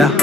Yeah.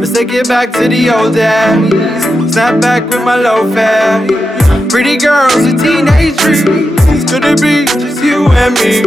Let's take it back to the old days. Snap back with my low fare. Pretty girls with teenage dreams. Could it be just you and me?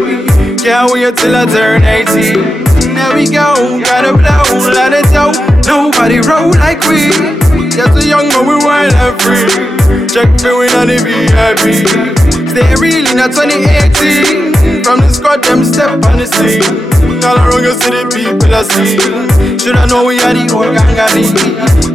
Can't wait till I turn 18. There we go, gotta blow, let it go. Nobody roll like we. Just a young but we wild and free. Check me we on the VIP. Stay really not 2018. From the squad, them step on the scene. All around you see the people I see. Shoulda know we are the whole gang of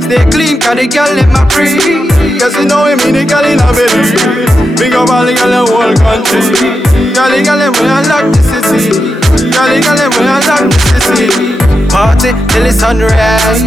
Stay clean, cause the girl let my free. Cause you know mean the girl in a belly. Big up all the girl in the whole country. Girl, girl, when I lock the city. Girl, girl, when I lock the city. Party till the sunrise.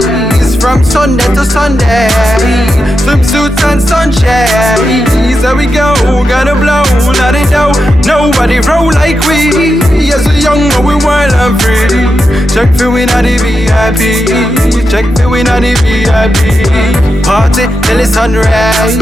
From Sunday to Sunday. Swimsuits and sunshine. There we go, gotta blow, Check for we not the VIP. Check for we not the VIP. Party till the sunrise.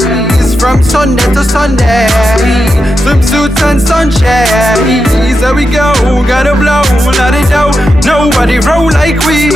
From Sunday to Sunday. Swimsuits and sunshine. There we go, gotta blow, let it out. Nobody roll like we.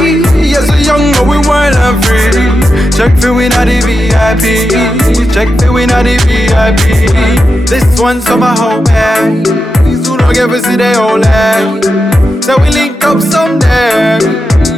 Yes, we young, but we wild and free. Check for we not the VIP. Check for we not the VIP. This one's for my home, man. Who don't ever see they whole land. So we link up someday.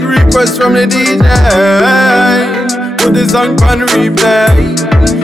Request from the DJ. Put the song on replay.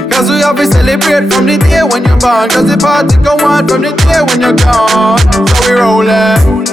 Cause we have to celebrate from the day when you're born. Cause the party go on from the day when you're gone. So we rollin',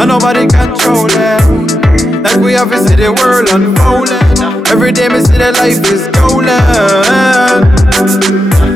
and nobody control it. Like we have to see the world unfolding. Every day we see that life is golden.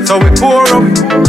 So we pour up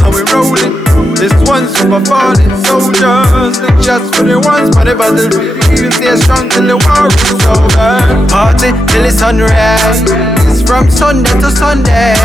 and we rollin'. This one's for fallen soldiers. Look just for the ones, but the battlefield. Stay strong till the war is over. Party till the sunrise. It's From Sunday to Sunday.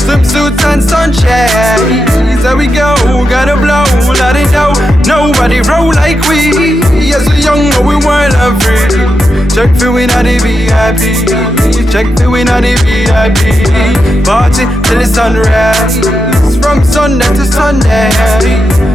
Swimsuits and sunshine. There we go, gotta blow, let it out. Nobody roll like we. Yes, we young, but we and free. Check for we not the VIP. Check for we not the VIP. Party till the sunrise. From Sunday to Sunday.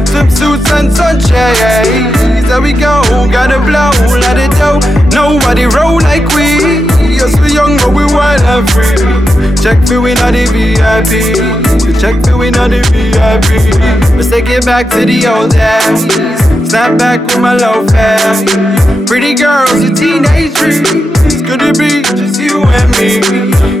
Swimsuits and sunshine. There we go, gotta blow, let it out. Nobody roll like we. Yes, we young, but we wild and free. Check me, we not the VIP. Check for we not the VIP. Let's take it back to the old days. Snap back with my low fare. Pretty girls with teenage dreams. Could it be just you and me?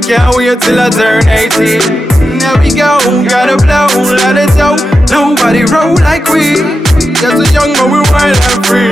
Can't wait till I turn 18. Just a young but we wild and free.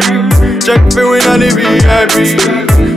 Check for we not the VIP.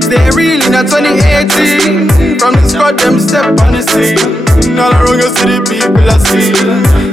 Stay really not 2018. From the squad, them step on the scene. All around you see the people I see.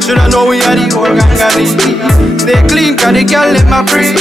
Shoulda know we are the whole gang of Stay clean, cause the girl let my free.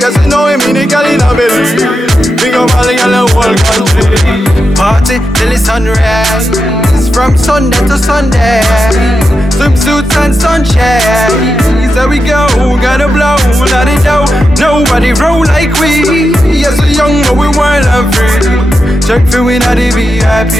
Yes, you know him in the girl in a belly. Big up all the girl in whole country. Party till the sunrise. It's from Sunday to Sunday. Swimsuits and sunshades. There we go, gotta blow, let it out. Nobody roll like we. Yes, we young, but we and free. Check for we not VIP.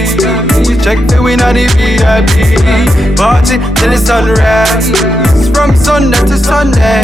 Check for we not VIP. Party till the sunrise. From Sunday to Sunday.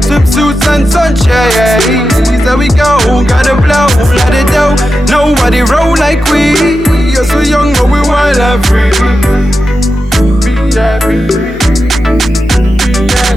Swimsuits and sunshine. There we go, gotta blow, let it out. Nobody roll like we.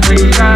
VIP.